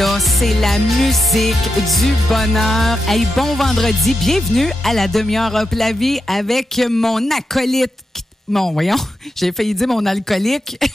là, c'est la musique du bonheur. Hey, bon vendredi, bienvenue à la demi-heure up la vie avec mon acolyte. Bon, voyons, j'ai failli dire mon alcoolique.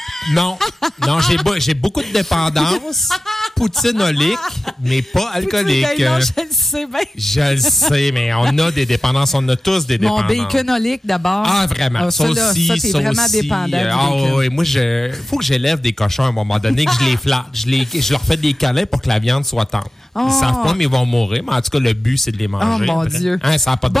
Non, non, j'ai beaucoup de dépendance. Poutinolique, mais pas alcoolique. Non, je le sais bien. Je le sais, mais on a des dépendances. On a tous des Mon dépendances. baconolique d'abord. Ah, vraiment. Ah, ça, là, aussi, ça, t'es vraiment dépendant Euh, Ah, bacon. oui, moi, je, faut que j'élève des cochons à un moment donné, que je les flatte. Je, les, je leur fais des câlins pour que la viande soit tendre. Oh. Ils savent pas, mais ils vont mourir. Mais en tout cas, le but, c'est de les manger. Oh, mon après. Dieu. Hein, ça n'a pas de Bon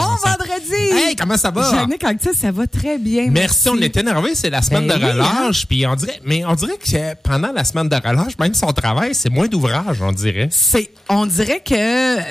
vendredi! Hey, comment ça va? Jannick Anctil, ça va très bien. Merci, on est énervé, c'est la semaine Ben de oui, relâche. Puis on dirait, mais on dirait que pendant la semaine de relâche, même son travail, c'est moins d'ouvrage, on dirait. C'est, on dirait que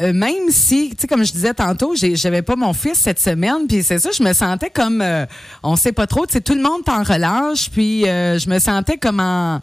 euh, même si, tu sais, comme je disais tantôt, j'avais pas mon fils cette semaine, puis c'est ça, je me sentais comme, euh, on sait pas trop, tu sais, tout le monde est en relâche, puis euh, je me sentais comme en,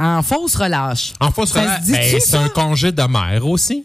en fausse relâche. En fausse Ça relâche, ben, c'est ça? un congé de mère aussi.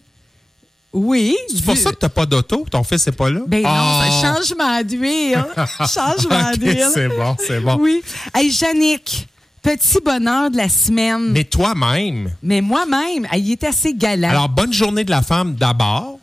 Oui. C'est pour ça que t'as pas d'auto, ton fils n'est pas là? Ben non, c'est un changement d'huile. changement Ok, d'huile. c'est bon, c'est bon. Oui. Hey, Jannick, petit bonheur de la semaine. Mais toi-même, Mais moi-même, elle, il est assez galant. alors bonne journée de la femme d'abord.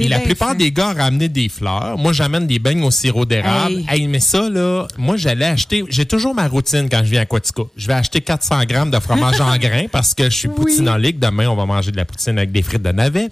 Puis la plupart fin. des gars ramenaient des fleurs. Moi, j'amène des beignes au sirop d'érable. Hey. Hey, mais ça, là, moi, j'allais acheter. J'ai toujours ma routine quand je viens à Quatico. Je vais acheter 400 grammes de fromage en grains parce que je suis Oui. poutinolique. Demain, on va manger de la poutine avec des frites de navet.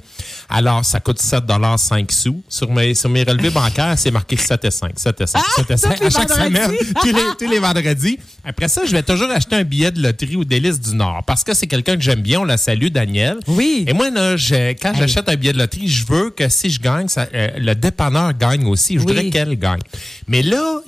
Alors, ça coûte 7 5 sous. Sur mes, sur mes relevés bancaires, c'est marqué 7 et 5. 7 et 5. 7 et 5. Ah, tous les À chaque vendredis. semaine, tous les, tous les vendredis. Après ça, je vais toujours acheter un billet de loterie au Délice du Nord parce que c'est quelqu'un que j'aime bien. On la salue, Daniel. Oui. Et moi, là, je- quand j'achète un billet de loterie, je veux que si je gagne, ça- euh, le dépanneur gagne aussi. Je Oui. voudrais qu'elle gagne. Mais là,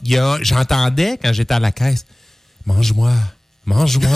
j'entendais quand j'étais à la caisse, mange-moi. Mange-moi.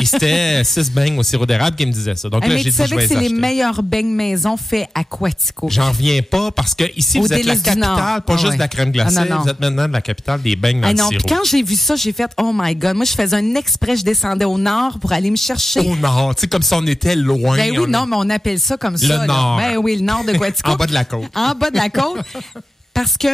Et c'était six beignes au sirop d'érable qui me disait ça. Donc là, mais j'ai tu dit, je vais que c'est les acheter. meilleurs beignes maison faits à Quatico. J'en reviens pas parce que ici, Au vous êtes la Délice du Nord. capitale, pas Ah juste ouais. de la crème glacée, Ah, non, non. vous êtes maintenant de la capitale des beignes dans Ah le non, sirop. puis quand j'ai vu ça, j'ai fait Oh my God. Moi, je faisais un exprès, je descendais au nord pour aller me chercher. Au nord, tu sais, comme si on était loin. ben oui, on- non, mais on appelle ça comme Le ça. là. nord. Ben oui, le nord de Quatico. En bas de la côte. En bas de la côte. Parce que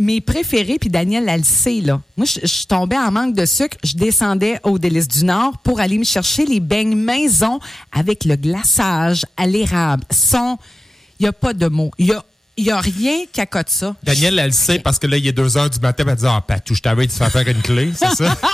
mes préférés, puis Daniel, elle le là. Moi, je, je tombais en manque de sucre. Je descendais au Délice du Nord pour aller me chercher les beignes maison avec le glaçage à l'érable. Son, il n'y a pas de mots. Il n'y a, il y a rien qui accote ça. Daniel, elle le sait parce que là, il est 2 heures du matin, elle dit Ah, Patou, je t'avais dit de faire faire une clé, c'est ça?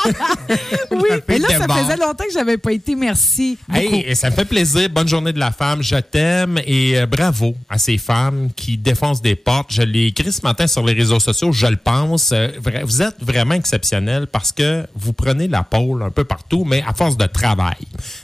Oui, mais là, ça faisait longtemps que j'avais pas été. Merci. Hey, et ça me fait plaisir. Bonne journée de la femme. Je t'aime et euh, bravo à ces femmes qui défoncent des portes. Je l'ai écrit ce matin sur les réseaux sociaux, je le pense. Euh, vous êtes vraiment exceptionnels parce que vous prenez la pôle un peu partout, mais à force de travail.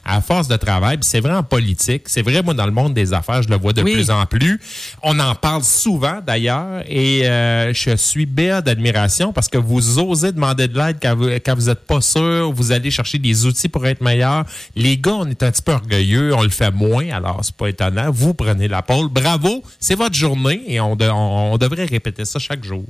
À force de travail, c'est vrai en politique, c'est vrai, moi, dans le monde des affaires, je le vois de Oui. plus en plus. On en parle souvent, d'ailleurs, et euh, je suis béat d'admiration parce que vous osez demander de l'aide quand vous quand vous êtes pas sûr, vous allez chercher des outils pour être meilleur. Les gars, on est un petit peu orgueilleux, on le fait moins, alors c'est pas étonnant. Vous prenez la pôle. Bravo, c'est votre journée et on, de- on, on devrait répéter ça chaque jour.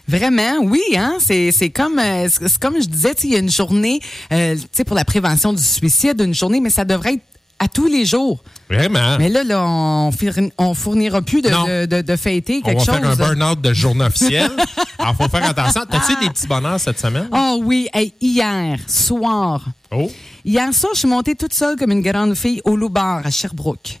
Vraiment, oui, hein. C'est, euh, comme je disais, il y a une journée, euh, pour la prévention du suicide, une journée, mais ça devrait être à tous les jours. Vraiment? Mais là, là, on, on fournira plus de, de, de- de fêter on quelque va chose. faire un burn-out de journée officielle. alors, faut faire attention. T'as-tu des petits bonheurs cette semaine? Oh oui, Hey, hier soir, Oh. hier soir, je suis montée toute seule comme une grande fille au Loubar à Sherbrooke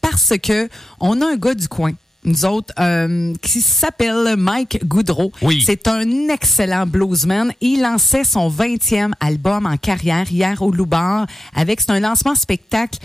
parce que on a un gars du coin. Nous autres, euh, qui s'appelle Mike Goudreau. Oui. C'est un excellent bluesman. Il lançait son 20e album en carrière hier au Loubar avec, c'est un lancement spectacle.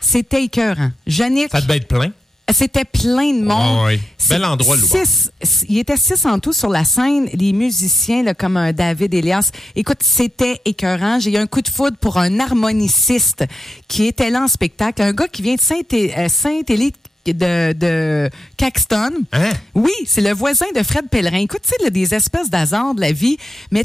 C'était écœurant. Yannick, Ça devait être plein. c'était plein de monde. Ah oui. C'est Bel endroit, six- Il était six en tout sur la scène. Les musiciens, là, comme un David Elias. Écoute, c'était écœurant. J'ai eu un coup de foudre pour un harmoniciste qui était là en spectacle. Un gars qui vient de Saint-É- euh, Saint-Élie de, de Caxton. Hein? Oui, c'est le voisin de Fred Pellerin. Écoute, tu sais, des espèces d'hasards de la vie, mais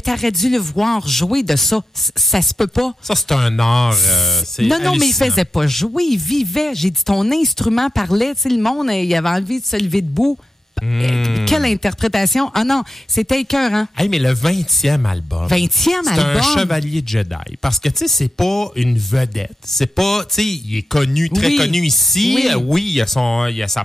t'aurais dû le voir jouer de ça. C- Ça se peut pas. Ça, c'est un art. euh, Non, non, mais il faisait pas jouer, il vivait. J'ai dit, ton instrument parlait, tu sais, le monde, il avait envie de se lever debout. Euh, Quelle interprétation? Ah non, c'était écœurant. Hey, mais le 20e album. 20e C'est album. un chevalier Jedi. Parce que, tu sais, c'est pas une vedette. C'est pas, tu sais, il est connu, très Oui. connu ici. Oui. Euh, Oui, il, a son, il a sa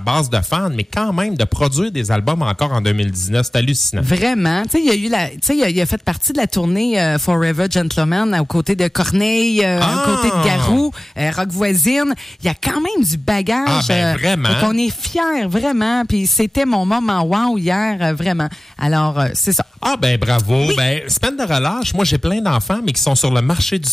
base de fans, mais quand même, de produire des albums encore en 2019, c'est hallucinant. Vraiment. Tu sais, il a eu la, tu sais, il a, il a fait partie de la tournée euh, Forever Gentleman aux côtés de Corneille, euh, Ah! aux côtés de Garou, euh, Rock Voisine. Il y a quand même du bagage. Ah, ben, vraiment. qu'on est fiers, vraiment. Puis c'était mon moment wow hier, euh, vraiment. Alors, euh, c'est ça. Ah ben bravo. Ben semaine de relâche, moi j'ai plein d'enfants mais qui sont sur le marché du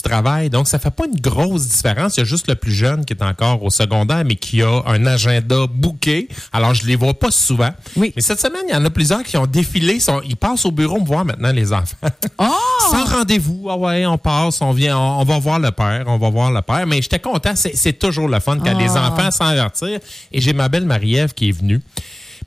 travail. Donc ça fait pas une grosse différence, il y a juste le plus jeune qui est encore au secondaire mais qui a un agenda bouqué. Alors je les vois pas souvent. Oui. Mais cette semaine, il y en a plusieurs qui ont défilé, sont- ils passent au bureau me voir maintenant les enfants. Oh! Sans rendez-vous. Ah ouais, on passe, on vient, on, on va voir le père, on va voir le père. Mais j'étais content, c'est toujours le fun quand Ah. les enfants s'avertir. Et j'ai ma belle Marie-Ève qui est venue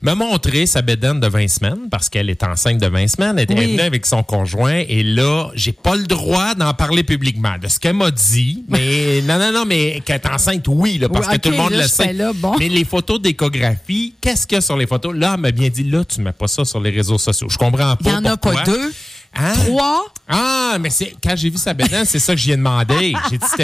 me montrer sa bédaine de 20 semaines parce qu'elle est enceinte de 20 semaines. Elle était Oui. venue avec son conjoint et là, j'ai pas le droit d'en parler publiquement de ce qu'elle m'a dit. Mais non, non, non, mais qu'elle est enceinte, oui, là, parce Oui, que tout le monde là, le sait. fais là, bon. Mais les photos d'échographie, qu'est-ce qu'il y a sur les photos? Là, elle m'a bien dit, là, tu mets pas ça sur les réseaux sociaux. Je comprends pas. Il y en a pas deux, Hein? trois? Ah, mais c'est quand j'ai vu sa bédaine, c'est ça que j'y ai demandé. J'ai dit c'était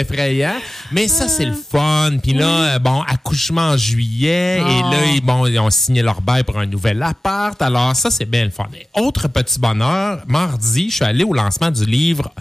effrayant. Mais ça, c'est le fun. Puis là, euh, bon, accouchement en juillet. Et Ah. là, ils, bon, ils ont signé leur bail pour un nouvel appart. Alors, ça, c'est bien le fun. Et autre petit bonheur, mardi, je suis allé au lancement du livre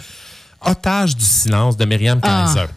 Otage du silence de Myriam Ah. Kaiser.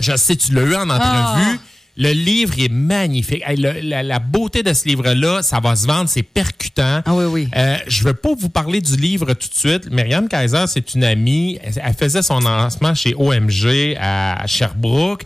Je sais, tu l'as eu en entrevue. Le livre est magnifique. Hey, le- la, la beauté de ce livre-là, ça va se vendre, c'est percutant. Ah oui, oui. Euh, je ne veux pas vous parler du livre tout de suite. Myriam Kaiser, c'est une amie. Elle, faisait son lancement chez OMG à Sherbrooke.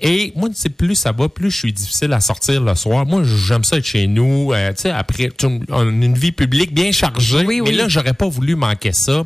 Et moi, tu sais, plus ça va, plus je suis difficile à sortir le soir. Moi, j'aime ça être chez nous. euh, tu sais, après, on a une vie publique bien chargée. Oui, mais oui. là, j'aurais pas voulu manquer ça.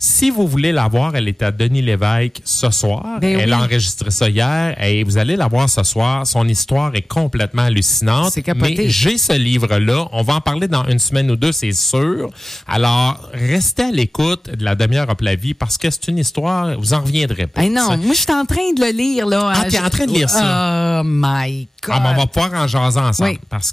Si vous voulez la voir, elle est à Denis Lévesque ce soir. Ben elle oui. a enregistré ça hier et vous allez la voir ce soir. Son histoire est complètement hallucinante. C'est capoté. Mais j'ai ce livre-là. On va en parler dans une semaine ou deux, c'est sûr. Alors, restez à l'écoute de la demi-heure up la vie parce que c'est une histoire, vous en reviendrez pas. Hey, non, moi, je suis en train de le lire, là. Ah, t'es en train de lire ça? Oh, my God. Ah, ben, on va pouvoir en jaser ensemble. Oui. Parce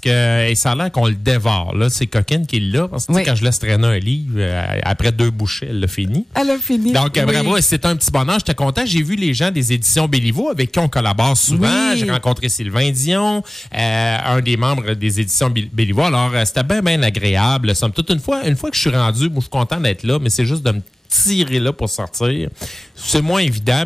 que et ça a l'air qu'on le dévore. Là, c'est coquine qui l'a. Parce que Oui. quand je laisse traîner un livre, euh, après deux bouchées, elle l'a fini. Elle a fini. Donc, euh, Oui. bravo, c'est un petit bonheur. J'étais content. J'ai vu les gens des éditions Béliveau avec qui on collabore souvent. Oui. J'ai rencontré Sylvain Dion, euh, un des membres des éditions Bé- Béliveau. Alors, euh, c'était bien, bien agréable. Somme toute, une fois, une fois que je suis rendu, moi, je suis content d'être là, mais c'est juste de me tirer là pour sortir. C'est moins évident,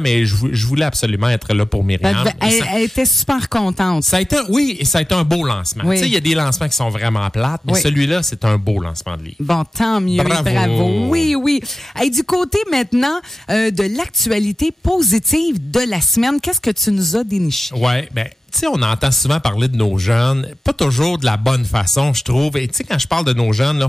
mais je, vou- je voulais absolument être là pour Myriam. devait- elle- Ça- elle était super contente. ça a été, un- oui, et ça a été un beau lancement. Oui. Tu sais, il y a des lancements qui sont vraiment plates, mais Oui. celui-là, c'est un beau lancement de livre. Bon, tant mieux. Bravo. Bravo. Oui, oui. Et du côté maintenant euh, de l'actualité positive de la semaine, qu'est-ce que tu nous as déniché? Ouais, ben, tu sais, on entend souvent parler de nos jeunes, pas toujours de la bonne façon, je trouve. Et tu sais, quand je parle de nos jeunes, là,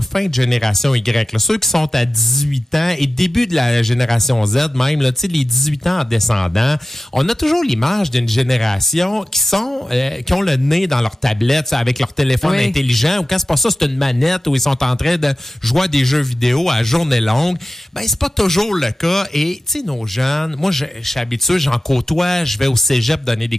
fin de génération Y, là, ceux qui sont à 18 ans et début de la génération Z même, là, tu sais, les 18 ans en descendant, on a toujours l'image d'une génération qui sont, euh, qui ont le nez dans leur tablette, avec leur téléphone Oui. intelligent, ou quand c'est pas ça, c'est une manette où ils sont en train de jouer à des jeux vidéo à journée longue. Ben, c'est pas toujours le cas. Et, tu sais, nos jeunes, moi, je, je suis habitué, j'en côtoie, je vais au cégep donner des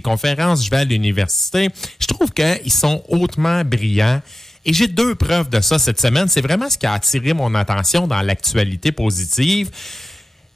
conférences, je vais à l'université. Je trouve qu'ils sont hautement brillants. Et j'ai deux preuves de ça cette semaine. C'est vraiment ce qui a attiré mon attention dans l'actualité positive.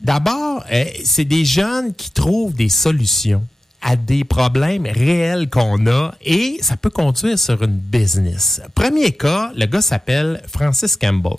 D'abord, euh, c'est des jeunes qui trouvent des solutions à des problèmes réels qu'on a et ça peut conduire sur une business. Premier cas, le gars s'appelle Francis Campbell.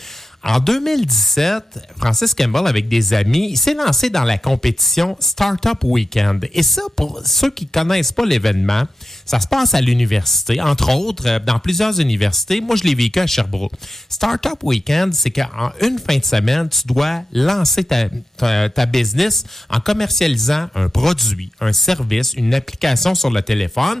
En 2017, Francis Campbell, avec des amis, s'est lancé dans la compétition Startup Weekend. Et ça, pour ceux qui connaissent pas l'événement, ça se passe à l'université, entre autres, euh, dans plusieurs universités. Moi, je l'ai vécu à Sherbrooke. Startup Weekend, c'est qu'en une fin de semaine, tu dois lancer ta, ta, ta business en commercialisant un produit, un service, une application sur le téléphone.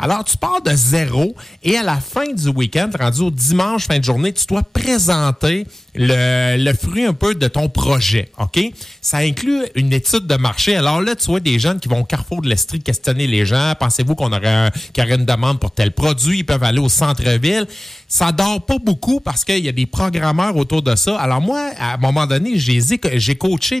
Alors, tu pars de zéro et à la fin du week-end, rendu au dimanche, fin de journée, tu dois présenter le, fruit un peu de ton projet, OK? Ça inclut une étude de marché. Alors là, tu vois des jeunes qui vont au carrefour de l'Estrie questionner les gens. Pensez-vous qu'on aurait un, aurait une demande pour tel produit? Ils peuvent aller au centre-ville. Ça dort pas beaucoup parce qu'il y a des programmeurs autour de ça. Alors moi, à un moment donné, j'ai coaché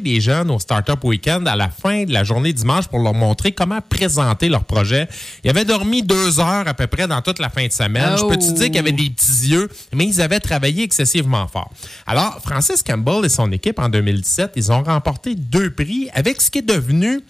des jeunes au Startup Weekend à la fin de la journée dimanche pour leur montrer comment présenter leur projet. Ils avaient dormi deux heures à peu près dans toute la fin de semaine. Je peux te dire qu'ils avaient des petits yeux, mais ils avaient travaillé excessivement fort. Alors, Francis Campbell et son équipe, en 2017, ils ont remporté deux prix avec ce qui est devenu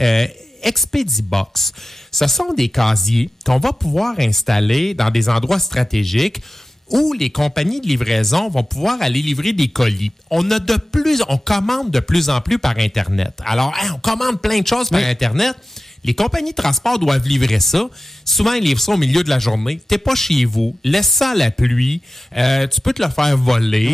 euh, Expedibox. Ce sont des casiers qu'on va pouvoir installer dans des endroits stratégiques où les compagnies de livraison vont pouvoir aller livrer des colis. On a de plus, on commande de plus en plus par Internet. Alors, hein, on commande plein de choses par Internet. Les compagnies de transport doivent livrer ça. Souvent, ils livrent ça au milieu de la journée. T'es pas chez vous. Laisse ça à la pluie. Euh, tu peux te le faire voler.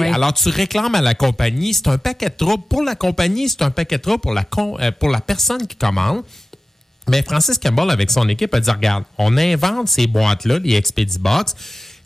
Alors, tu réclames à la compagnie. C'est un paquet de troubles. Pour la compagnie, c'est un paquet de troubles pour la, euh, pour la personne qui commande. Mais Francis Campbell, avec son équipe, a dit, regarde, on invente ces boîtes-là, les Expedibox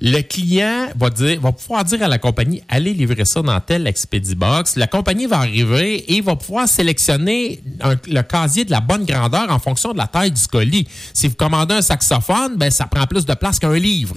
le client va dire, va pouvoir dire à la compagnie, allez livrer ça dans tel Expedibox. La compagnie va arriver et va pouvoir sélectionner le casier de la bonne grandeur en fonction de la taille du colis. Si vous commandez un saxophone, ben, ça prend plus de place qu'un livre.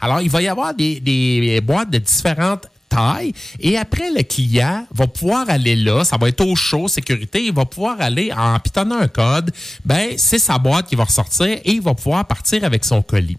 Alors, il va y avoir des, des boîtes de différentes taille. Et après, le client va pouvoir aller là, ça va être au chaud, sécurité, il va pouvoir aller en pitonnant un code, ben c'est sa boîte qui va ressortir et il va pouvoir partir avec son colis.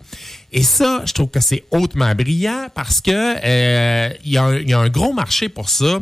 Et ça, je trouve que c'est hautement brillant parce que euh, il y, y, a un gros marché pour ça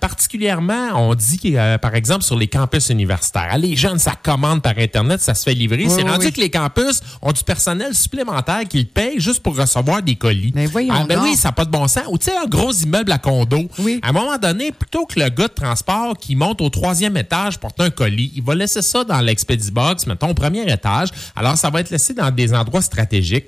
particulièrement, on dit, euh, par exemple, sur les campus universitaires. Les jeunes, ça commande par Internet, ça se fait livrer. c'est rendu que les campus ont du personnel supplémentaire qu'ils payent juste pour recevoir des colis. Mais voyons ah, ben oui, ça n'a pas de bon sens. Ou tu sais, un gros immeuble à condo. À un moment donné, plutôt que le gars de transport qui monte au troisième étage porte un colis, il va laisser ça dans l'expedibox, mettons, au premier étage. Alors, ça va être laissé dans des endroits stratégiques.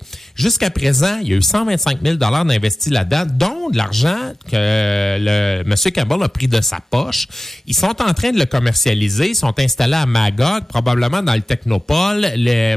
Jusqu'à présent, il y a eu 125 000 d'investis là-dedans, dont de l'argent que le monsieur A pris de sa poche. Ils sont en train de le commercialiser. Ils sont installés à Magog, probablement dans le Technopole.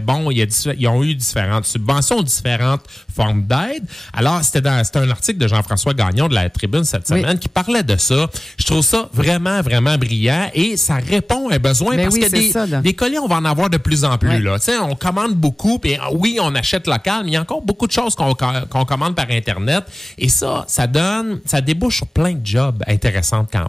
Bon, il y a, ils ont eu différentes subventions, différentes formes d'aide. Alors, c'était un article de Jean-François Gagnon de la Tribune cette semaine qui parlait de ça. Je trouve ça vraiment, vraiment brillant et ça répond à un besoin ben parce que des, des, colis, on va en avoir de plus en plus. Là. On commande beaucoup, puis oui, on achète local, mais il y a encore beaucoup de choses qu'on commande par Internet. Et ça, ça donne, ça débouche sur plein de jobs intéressants quand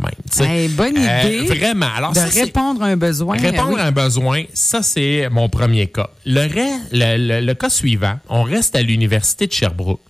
même. bonne euh, idée. vraiment. Alors, de répondre à un besoin. Répondre à un besoin, ça, c'est mon premier cas. Le, le, cas suivant, on reste à l'Université de Sherbrooke.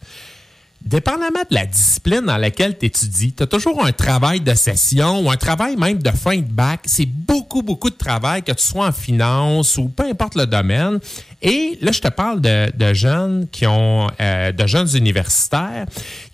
Dépendamment de la discipline dans laquelle tu étudies, tu as toujours un travail de session ou un travail même de fin de bac. C'est beaucoup, beaucoup de travail, que tu sois en finance ou peu importe le domaine. Et là, je te parle de, jeunes qui ont, euh, de jeunes universitaires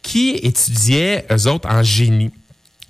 qui étudiaient, eux autres, en génie.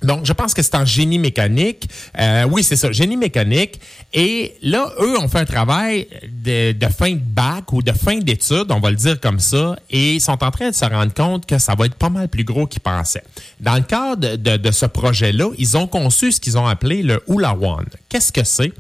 Donc, je pense que c'est en génie mécanique. Euh, oui, c'est ça, génie mécanique. Et là, eux ont fait un travail de, fin de bac ou de fin d'études, on va le dire comme ça, et ils sont en train de se rendre compte que ça va être pas mal plus gros qu'ils pensaient. Dans le cadre de, de ce projet-là, ils ont conçu ce qu'ils ont appelé le Hula One. Qu'est-ce que c'est?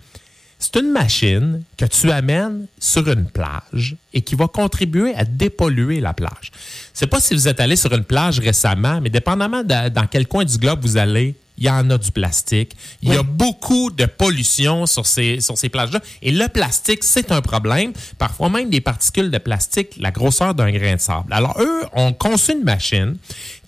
C'est une machine que tu amènes sur une plage et qui va contribuer à dépolluer la plage. Je sais pas si vous êtes allé sur une plage récemment, mais dépendamment de, dans quel coin du globe vous allez, il y en a du plastique. Il y a beaucoup de pollution sur ces, sur ces plages-là. Et le plastique, c'est un problème. Parfois même des particules de plastique, la grosseur d'un grain de sable. Alors, eux ont conçu une machine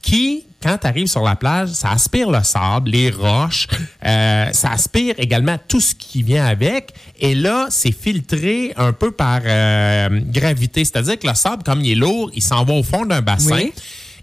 qui, quand tu arrives sur la plage, ça aspire le sable, les roches, euh, ça aspire également tout ce qui vient avec. Et là, c'est filtré un peu par euh, gravité. C'est-à-dire que le sable, comme il est lourd, il s'en va au fond d'un bassin.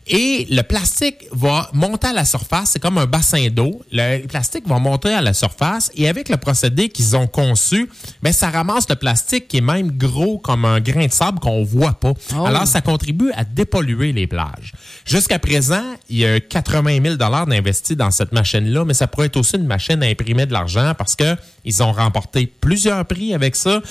Et le plastique va monter à la surface, c'est comme un bassin d'eau. Le plastique va monter à la surface et avec le procédé qu'ils ont conçu, ben ça ramasse le plastique qui est même gros comme un grain de sable qu'on voit pas. Oh. Alors ça contribue à dépolluer les plages. Jusqu'à présent, il y a 80 000 dollars d'investis dans cette machine-là, mais ça pourrait être aussi une machine à imprimer de l'argent parce que ils ont remporté plusieurs prix avec ça.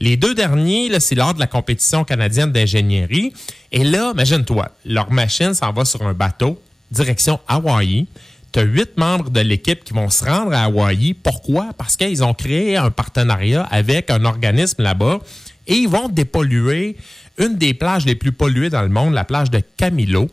Les deux derniers, c'est lors de la compétition canadienne d'ingénierie. Et là, imagine-toi, leur machine s'en va sur un bateau, direction Hawaï. Tu as huit membres de l'équipe qui vont se rendre à Hawaï. Pourquoi? Parce qu'ils ont créé un partenariat avec un organisme là-bas et ils vont dépolluer une des plages les plus polluées dans le monde, la plage de Camilo.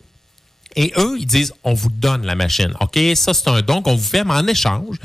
Et eux, ils disent, on vous donne la machine. OK, ça, c'est un don qu'on vous fait, mais en échange,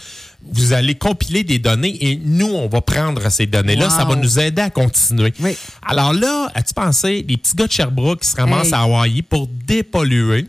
vous allez compiler des données et nous, on va prendre ces données-là. Wow. Ça va nous aider à continuer. Oui. Alors là, as-tu pensé, les petits gars de Sherbrooke qui se ramassent Hey. à Hawaï pour dépolluer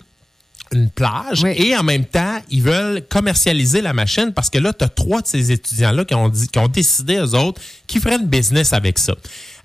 une plage Oui. et en même temps, ils veulent commercialiser la machine parce que là, tu as trois de ces étudiants-là qui ont, dit, qui ont décidé, eux autres, qu'ils feraient une business avec ça.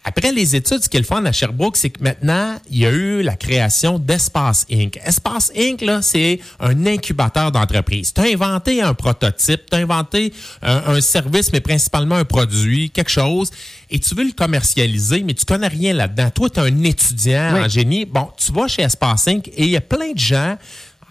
Après les études, ce font à Sherbrooke, c'est que maintenant, il y a eu la création d'Espace Inc. Espace Inc., là, c'est un incubateur d'entreprise. Tu as inventé un prototype, tu as inventé un, un service, mais principalement un produit, quelque chose, et tu veux le commercialiser, mais tu connais rien là-dedans. Toi, tu es un étudiant Oui. en génie. Bon, tu vas chez Espace Inc. et il y a plein de gens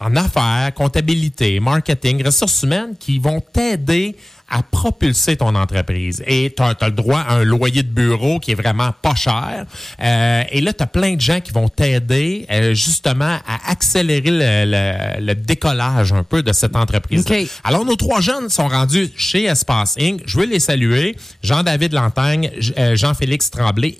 en affaires, comptabilité, marketing, ressources humaines qui vont t'aider à propulser ton entreprise. Et tu as, le droit à un loyer de bureau qui est vraiment pas cher. Euh, et là, tu as plein de gens qui vont t'aider euh, justement à accélérer le, le- le décollage un peu de cette entreprise. OK. Alors, nos trois jeunes sont rendus chez Espace Inc. Je veux les saluer. Jean-David Lantagne, euh, Jean-Félix Tremblay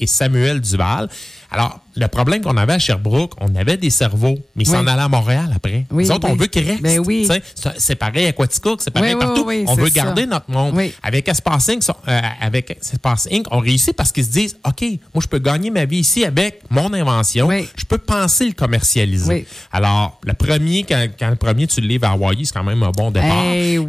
et Samuel Duval. Alors, le problème qu'on avait à Sherbrooke, on avait des cerveaux, mais ils s'en allaient à Montréal après. Oui, Nous autres, on veut qu'ils restent. Ben oui. C'est pareil à Quaticook, c'est pareil partout. on veut ça. garder notre monde. Avec Espace Inc., euh, avec Espace Inc., on réussit parce qu'ils se disent, OK, moi, je peux gagner ma vie ici avec mon invention. Je peux penser le commercialiser. Alors, le premier, quand, quand le premier, tu le livres à Hawaii, c'est quand même un bon départ. Hey, wow.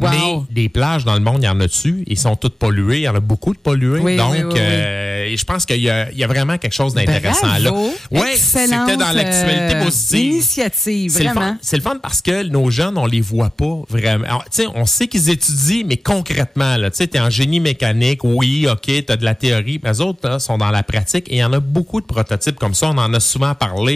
Mais des plages dans le monde, il y en a dessus. Ils sont toutes polluées. Il y en a beaucoup de polluées. Donc, euh, je pense qu'il y, y a vraiment quelque chose d'intéressant là. Excellente, c'était dans l'actualité euh, positive. Initiative, C'est le, vraiment. c'est le fun parce que nos jeunes, on les voit pas vraiment. Alors, tu on sait qu'ils étudient, mais concrètement, tu t'es en génie mécanique, oui, OK, t'as de la théorie, mais les autres là, sont dans la pratique et il y en a beaucoup de prototypes comme ça. On en a souvent parlé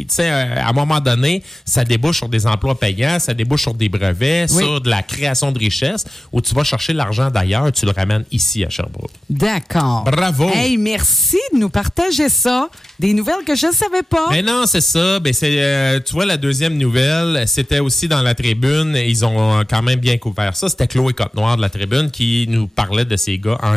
et, tu euh, à un moment donné, ça débouche sur des emplois payants, ça débouche sur des brevets, Oui. sur de la création de richesses où tu vas chercher l'argent d'ailleurs, tu le ramènes ici à Sherbrooke. D'accord. Bravo. Hey, merci de nous partager ça. Des nouvelles que je ne savais pas. Mais non, c'est ça. Ben c'est, euh, tu vois, la deuxième nouvelle, c'était aussi dans la tribune. Ils ont euh, quand même bien couvert ça. C'était Chloé Côte-Noire de la tribune qui nous parlait de ces gars en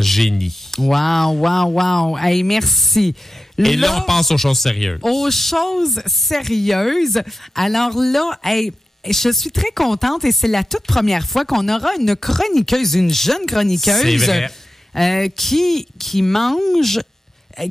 génie. Wow, wow, wow. Hey, merci. Et là, on passe aux choses sérieuses. aux choses sérieuses. Alors là, hey, je suis très contente et c'est la toute première fois qu'on aura une chroniqueuse, une jeune C'est chroniqueuse vrai. euh, qui, qui mange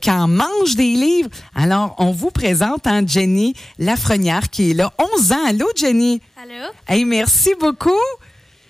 qui en mange des livres. Alors, on vous présente hein, Jenny Lafrenière qui est là. 11 ans. Allô, Jenny? Allô? Hey, merci beaucoup.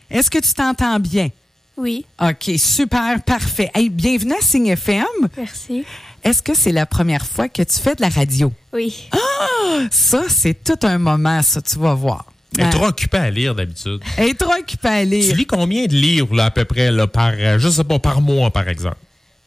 Est-ce que tu t'entends bien? Oui, OK, super, parfait. Hey, bienvenue à Signe FM. merci. Est-ce que c'est la première fois que tu fais de la radio? Oui. Ça, c'est tout un moment, ça, tu vas voir. Elle est Hein? trop occupée à lire d'habitude. Elle est trop occupée à Tu lire. lis combien de livres, là, à peu près, là, par, euh, je sais pas, par mois, par exemple?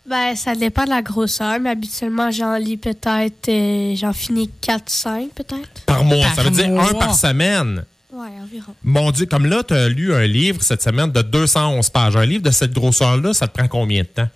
Ben, ça dépend de la grosseur, mais habituellement, j'en lis peut-être, euh, j'en finis 4-5 peut-être. Par mois. Par ça veut dire mois. un par semaine. Ouais, environ. Mon Dieu, comme là, tu as lu un livre cette semaine de 211 pages. Un livre de cette grosseur-là, ça te prend combien de temps?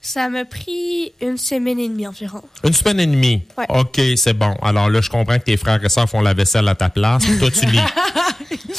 Ça m'a pris une semaine et demie environ. Une semaine et demie? Ouais. OK, c'est bon. Alors là, je comprends que tes frères et sœurs font la vaisselle à ta place. Toi, tu lis.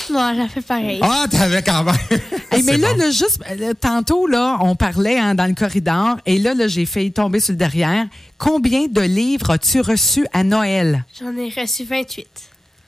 Moi, j'ai fait pareil. ah, t'avais quand même. Hey, mais là, bon. là, juste, euh, tantôt, là, on parlait hein, dans le corridor et là, là j'ai failli tomber sur le derrière. Combien de livres as-tu reçus à Noël? J'en ai reçu 28.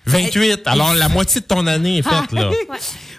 28. Alors, la moitié de ton année est faite, là. Ouais.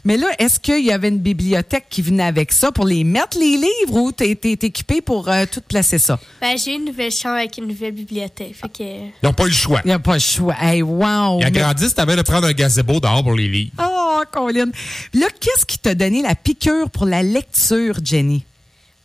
Mais là, est-ce qu'il y avait une bibliothèque qui venait avec ça pour les mettre, les livres, ou t'es t'es équipé pour euh, tout placer ça? Ben, j'ai une nouvelle chambre avec une nouvelle bibliothèque. Fait que. Ils n'ont pas eu le choix. Il n'y a pas le choix. Hey, wow! Ils Mais- agrandissent, t'avais de prendre un gazebo dehors pour les lire. Oh, Colin! Là, qu'est-ce qui t'a donné la piqûre pour la lecture, Jenny?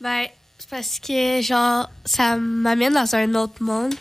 Ben, c'est parce que, genre, ça m'amène dans un autre monde.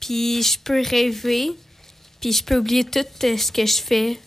Puis je peux rêver. Puis je peux oublier tout euh, ce que je fais.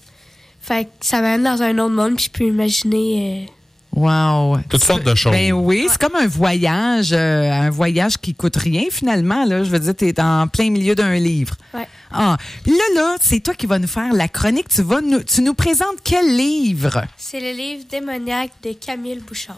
Fait que ça m'amène dans un autre monde. Puis je peux imaginer. euh, Wow! Toutes sortes de choses. Ben oui, c'est comme un voyage, euh, un voyage qui coûte rien finalement. Là. Je veux dire, tu es en plein milieu d'un livre. Ouais. Ah, puis là, là, c'est toi qui vas nous faire la chronique. Tu, vas nous, tu nous présentes quel livre? C'est le livre démoniaque de Camille Bouchard.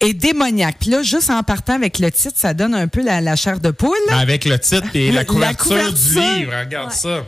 Et démoniaque. Puis là, juste en partant avec le titre, ça donne un peu la, la chair de poule. Ben, Avec le titre et la La couverture, couverture. du livre. Regarde Ouais. ça.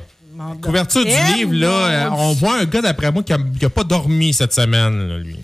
Couverture du Eh, livre, là, euh, on voit un gars d'après moi qui n'a pas dormi cette semaine, là, lui.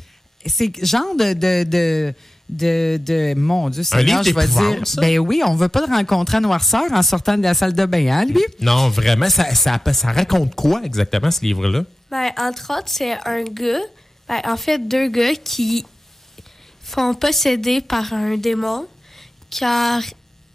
C'est genre de, de, de, de, de mon Dieu, c'est livre je vais dire. ça? Ben oui, on veut pas le rencontrer à noirceur en sortant de la salle de bain, hein, lui? Non, vraiment, ça, ça, ça raconte quoi exactement, ce livre-là? Ben, entre autres, c'est un gars, ben, en fait, deux gars qui font posséder par un démon car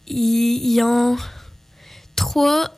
ils, ils ont trois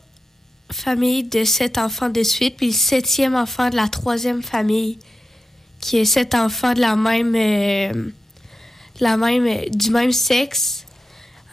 familles de sept enfants de suite, puis le septième enfant de la troisième famille, qui est sept enfants de la même, euh, de la même, euh, du même sexe,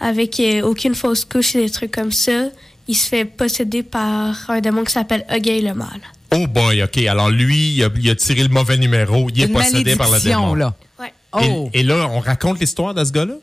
avec euh, aucune fausse couche et des trucs comme ça. Il se fait posséder par un démon qui s'appelle Huggy le Mâle. Oh boy, OK. Alors lui, il a, il a tiré le mauvais numéro. Il est Une possédé par le démon. là. Ouais. Oh! Et, et là, on raconte l'histoire de ce gars-là?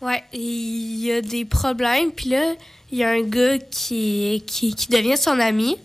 Ouais, il y a des problèmes. Puis là, il y a un gars qui, qui, qui devient son ami.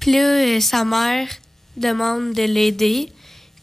Puis là, euh, sa mère demande de l'aider.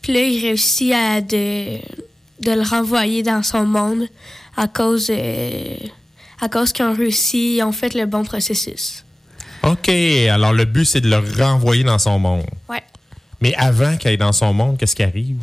Puis là, il réussit à de, de le renvoyer dans son monde à cause, euh, à cause qu'ils ont réussi, ils ont fait le bon processus. OK. Alors le but, c'est de le renvoyer dans son monde. Ouais. Mais avant qu'il aille dans son monde, qu'est-ce qui arrive?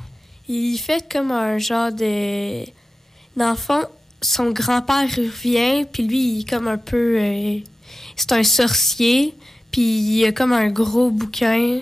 Il fait comme un genre de. Dans le fond, son grand-père revient, puis lui, il est comme un peu. euh, c'est un sorcier, puis il a comme un gros bouquin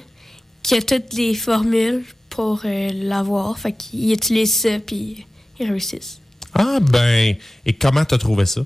qui a toutes les formules pour euh, l'avoir. Fait qu'il utilise ça, puis il réussit. Ah ben, et comment t'as trouvé ça?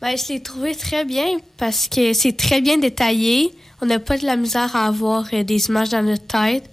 Ben, je l'ai trouvé très bien parce que c'est très bien détaillé. On n'a pas de la misère à avoir euh, des images dans notre tête.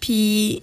Puis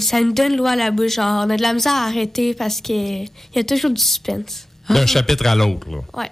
ça nous donne l'eau à la bouche. Genre, on a de la misère à arrêter parce qu'il y a toujours du suspense. D'un chapitre à l'autre, là. Ouais.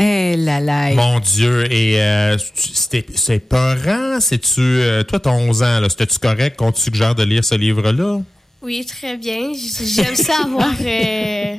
Eh là là. Mon Dieu, et euh, c'est peurant, c'est-tu... euh, toi, t'as 11 ans, là. C'était-tu correct qu'on te suggère de lire ce livre-là? Oui, très bien. J'aime ça avoir, euh,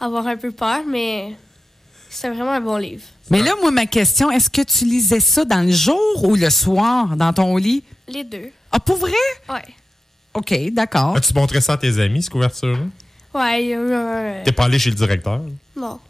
avoir un peu peur, mais c'est vraiment un bon livre. Mais là, moi, ma question, est-ce que tu lisais ça dans le jour ou le soir dans ton lit? Les deux. Ah, pour vrai? Ouais. OK, d'accord. As-tu montré ça à tes amis, cette couverture-là? Ouais, il y a eu un. euh, T'es pas allé chez le directeur? Non.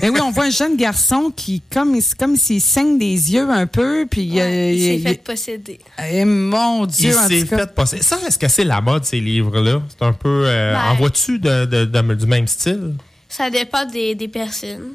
Ben oui, on voit un jeune garçon qui, comme, c'est comme s'il saigne des yeux un peu, puis... Ouais, euh, il s'est il- fait posséder. Eh, mon Dieu, Il en s'est tout cas. fait passer. Ça, est-ce que c'est la mode, ces livres-là? C'est un peu... euh, Ben. En vois-tu de- de- de- du même style? Ça dépend des, des personnes.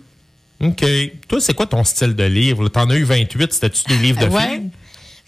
OK. Toi, c'est quoi ton style de livre? T'en as eu 28, c'était-tu des livres de Ouais. filles?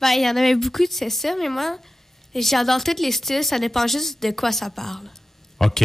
Ben, il y en avait beaucoup de c'est ça, mais moi, j'adore tous les styles. Ça dépend juste de quoi ça parle. OK.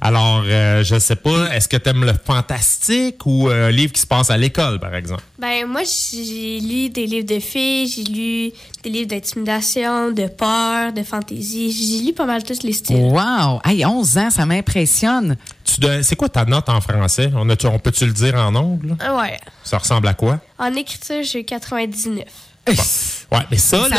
Alors, euh, je sais pas, est-ce que t'aimes le fantastique ou euh, un livre qui se passe à l'école, par exemple? Ben, moi, j'ai lu des livres de filles, j'ai lu des livres d'intimidation, de peur, de fantaisie. J'ai lu pas mal tous les styles. Wow! Hey, 11 ans, ça m'impressionne. Tu C'est quoi ta note en français? On, a- on peut-tu le dire en ongle? Ah Ouais. Ça ressemble à quoi? En écriture, j'ai 99. Ouais, mais ça, Ça là,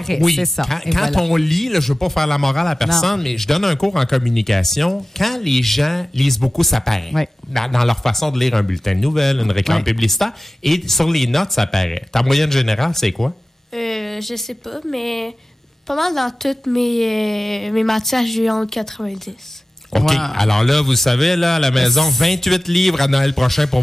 paraît, oui. ça. Quand, Et quand voilà. on lit, là, je veux pas faire la morale à personne, mais je donne un cours en communication. Quand les gens lisent beaucoup, ça paraît. Ouais. Dans, dans leur façon de lire un bulletin de nouvelles, une réclame Ouais. publicitaire. Et sur les notes, ça paraît. Ta moyenne générale, c'est quoi? Euh, je sais pas, mais pas mal dans toutes mes, euh, mes matières, j'ai eu entre 90. OK. Wow. Alors là, vous savez, là, à la maison, 28 livres à Noël prochain pour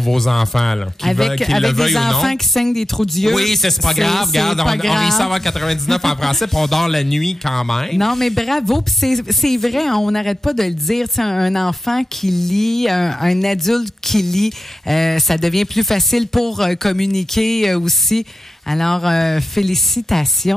vos enfants, là. Veulent- Avec, qu'ils le avec des enfants qui saignent des trous d'yeux. Oui, c'est pas grave. Regarde, on, pas on grave. réussit à avoir 99 en français, puis on dort la nuit quand même. Non, mais bravo. Puis c'est c'est vrai, on n'arrête pas de le dire. Tu sais, un enfant qui lit, un, un adulte qui lit, euh, ça devient plus facile pour euh, communiquer euh, aussi. Alors, euh, félicitations.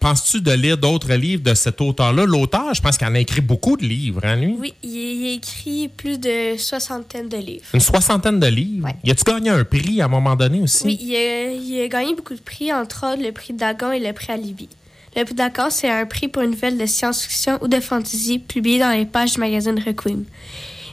Penses-tu de lire d'autres livres de cet auteur-là? L'auteur, je pense qu'il en a écrit beaucoup de livres, hein, lui? Oui, il, il a écrit plus de soixantaine de livres. Une soixantaine de livres? Ouais. Y a-tu gagné un prix à un moment donné aussi? Oui, il a, il a gagné beaucoup de prix, entre autres le prix Dagon et le prix Alibi. Le prix Dagon, c'est un prix pour une nouvelle de science-fiction ou de fantasy publiée dans les pages du magazine Requiem.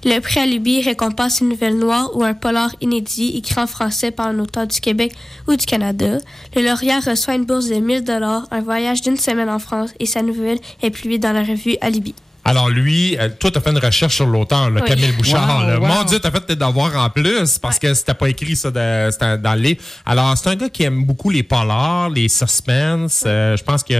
Le prix Alibi récompense une nouvelle noire ou un polar inédit écrit en français par un auteur du Québec ou du Canada. Le lauréat reçoit une bourse de 1000 dollars, un voyage d'une semaine en France et sa nouvelle est publiée dans la revue Alibi. Alors lui, euh, toi, t'as fait une recherche sur l'auteur, Oui. Camille Bouchard. Wow, là. wow. Mon Dieu, t'as fait tes devoirs en plus parce que c'était pas écrit ça de- dans le livre. Alors, c'est un gars qui aime beaucoup les polars, les suspense. Euh, je pense qu'il y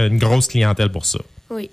a une grosse clientèle pour ça. Oui.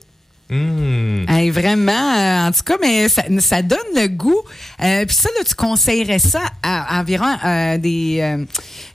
Hey, vraiment, euh, en tout cas, mais ça, ça donne le goût. Euh, Puis ça, là, tu conseillerais ça à, environ euh, des,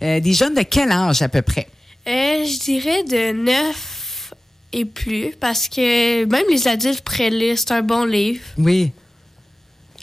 des jeunes de quel âge à peu près? Euh, je dirais de 9 et plus, parce que même les adultes c'est un bon livre. Oui.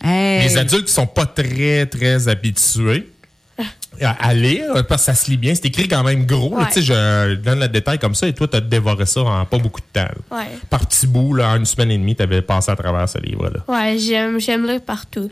Hey. Les adultes qui sont pas très, très habitués à lire, parce que ça se lit bien. C'est écrit quand même gros. là. Ouais. Tu sais, je donne le détail comme ça et toi, tu as dévoré ça en pas beaucoup de temps. Ouais. Par petits bouts, là, en une semaine et demie, tu avais passé à travers ce livre-là. Ouais, j'aime, j'aime lire partout.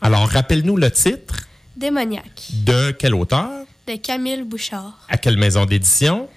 Alors, rappelle-nous le titre Démoniaque de quel auteur, de Camille Bouchard à quelle maison d'édition?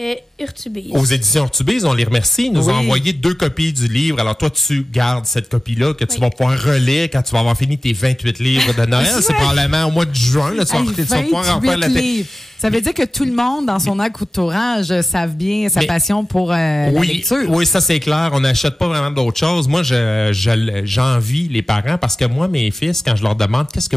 Et Urtubise. Aux éditions Ortubise, on les remercie. Ils nous Oui. ont envoyé deux copies du livre. Alors, toi, tu gardes cette copie-là que tu Oui. vas pouvoir relire quand tu vas avoir fini tes 28 livres de Noël. C'est probablement au mois de juin. Là, tu, vas, pouvoir en faire la 28 livres. Ça veut dire que tout le monde, dans son entourage, savent bien sa Mais- passion pour euh, la oui, lecture. oui, ça c'est clair. On n'achète pas vraiment d'autres choses. Moi, je, je- j'envie les parents parce que moi, mes fils, quand je leur demande qu'est-ce que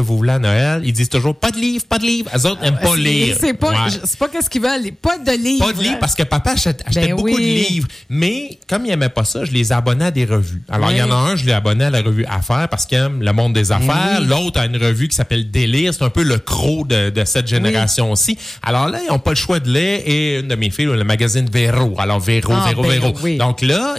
vous voulez à Noël, ils disent toujours pas de livre, pas de livre. Les autres n'aiment pas C'est- lire. C'est pas, Ouais. je- c'est pas qu'est-ce qu'ils veulent. Pas de livres. Pas de livres parce que papa achète- achetait Ben beaucoup oui. de livres. Mais comme il n'aimait pas ça, je les abonnais à des revues. Alors, il y en a un, je l'ai abonné à la revue Affaires parce qu'il aime le monde des affaires. oui. L'autre a une revue qui s'appelle Délire. C'est un peu le croc de, de cette génération aussi. Alors là, ils n'ont pas le choix de lire. Et une de mes filles, le magazine Véro. Alors, Véro, Ah, Véro, ben Véro. oui. Donc là,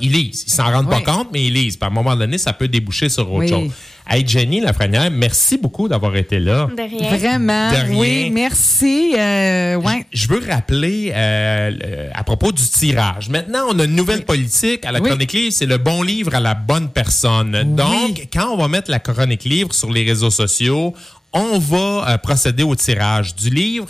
ils lisent. Ils s'en rendent Oui. pas compte, mais ils lisent. Puis à un moment donné, ça peut déboucher sur autre Oui. chose. Hey, Jenny Lafrenière, merci beaucoup d'avoir été là. De rien. Vraiment. De rien. Oui, merci. Euh, ouais. Je veux rappeler euh, à propos du tirage. Maintenant, on a une nouvelle politique à la Oui. chronique livre, c'est le bon livre à la bonne personne. Donc, quand on va mettre la chronique livre sur les réseaux sociaux, on va euh, procéder au tirage du livre.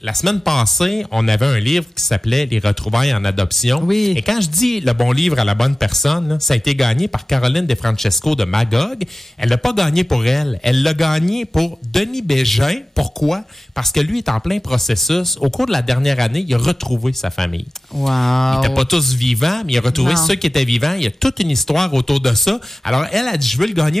La semaine passée, on avait un livre qui s'appelait Les retrouvailles en adoption. Oui. Et quand je dis le bon livre à la bonne personne, là, ça a été gagné par Caroline De Francesco de Magog. Elle l'a pas gagné pour elle. Elle l'a gagné pour Denis Bégin. Pourquoi? Parce que lui est en plein processus. Au cours de la dernière année, il a retrouvé sa famille. Wow. Ils n'étaient pas tous vivants, mais il a retrouvé Non. ceux qui étaient vivants. Il y a toute une histoire autour de ça. Alors, elle a dit, je veux le gagner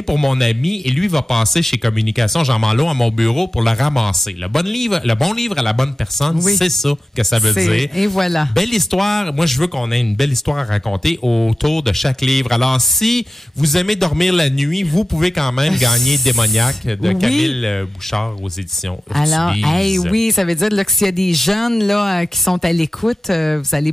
pour mon ami, et lui va passer chez Communication Jean Malo à mon bureau pour le ramasser. Le bon livre, le bon livre à la bonne personne, Oui. c'est ça que ça veut dire. Et voilà. Belle histoire. Moi, je veux qu'on ait une belle histoire à raconter autour de chaque livre. Alors, si vous aimez dormir la nuit, vous pouvez quand même gagner Démoniaque de Oui. Camille euh, Bouchard aux éditions. Alors, hey, oui, ça veut dire que s'il y a des jeunes là, euh, qui sont à l'écoute, euh, vous allez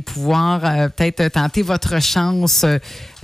pouvoir peut-être tenter votre chance,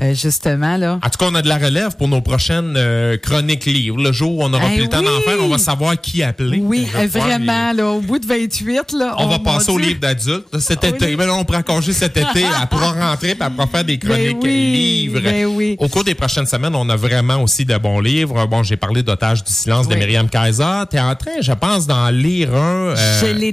euh, justement. Là. En tout cas, on a de la relève pour nos prochaines euh, chroniques livres. Le jour où on aura Eh plus le temps d'en faire, on va savoir qui appeler. Oui, vraiment, là, au bout de 28, là, On oh, va mon passer au Dieu. livre d'adulte cet Oui. été. Mais là, on prend congé cet été. Elle pourra rentrer et elle pourra faire des chroniques Ben oui, livres. ben oui. Au cours des prochaines semaines, on a vraiment aussi de bons livres. Bon, j'ai parlé d'Otage du silence de. Myriam Kaiser. Tu es en train, je pense, d'en lire un. euh, Je l'ai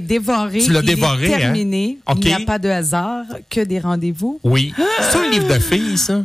dévoré. tu l'as dévoré, hein? terminé. OK. Il n'y a pas de hasard, que des rendez-vous. Oui. C'est un livre de filles, ça?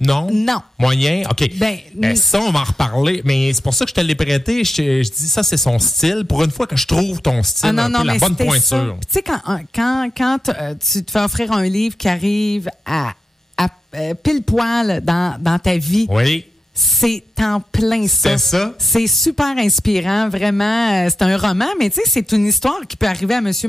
Non? Non. Moyen? OK. Ben, Ben, ça, on va en reparler. Mais c'est pour ça que je te l'ai prêté. Je, dis ça, c'est son style. Pour une fois que je trouve ton style, Ah non, un non, peu la bonne pointure. Tu sais, quand, quand, quand euh, tu te fais offrir un livre qui arrive à, à, euh, pile poil dans, dans ta vie, Oui. c'est en plein ça. C'est ça. C'est super inspirant, vraiment. Euh, C'est un roman, mais tu sais, c'est une histoire qui peut arriver à monsieur,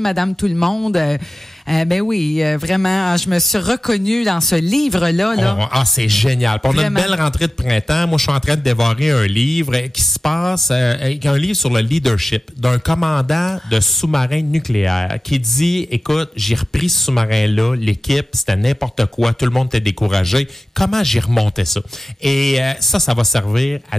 madame, tout le monde. Euh, euh, ben oui, euh, vraiment, je me suis reconnue dans ce livre-là. Là. On- ah, c'est génial. On a une belle rentrée de printemps. Moi, je suis en train de dévorer un livre euh, qui se passe, euh, un livre sur le leadership d'un commandant de sous-marin nucléaire qui dit, écoute, j'ai repris ce sous-marin-là, l'équipe, c'était n'importe quoi, tout le monde était découragé. Comment j'ai remonté ça? Et euh, ça, ça va servir à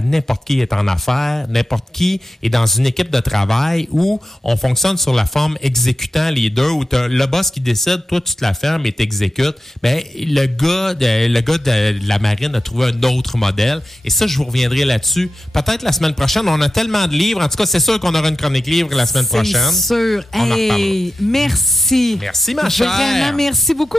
n'importe qui est en affaires, n'importe qui est dans une équipe de travail où on fonctionne sur la forme exécutant leader, où le boss qui décide, toi, tu te la fermes et t'exécutes. Ben, le gars, de, le gars de la marine a trouvé un autre modèle. Et ça, je vous reviendrai là-dessus. Peut-être la semaine prochaine. On a tellement de livres. En tout cas, c'est sûr qu'on aura une chronique livre la semaine prochaine. C'est sûr. On en Hey, merci. Merci, ma chère. Vraiment, merci beaucoup.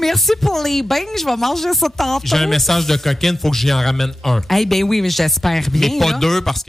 Merci pour les bains. Je vais manger ça tantôt. J'ai un message de coquine, faut que j'y en ramène un. Eh ben oui, mais j'espère bien. Mais pas là. deux parce que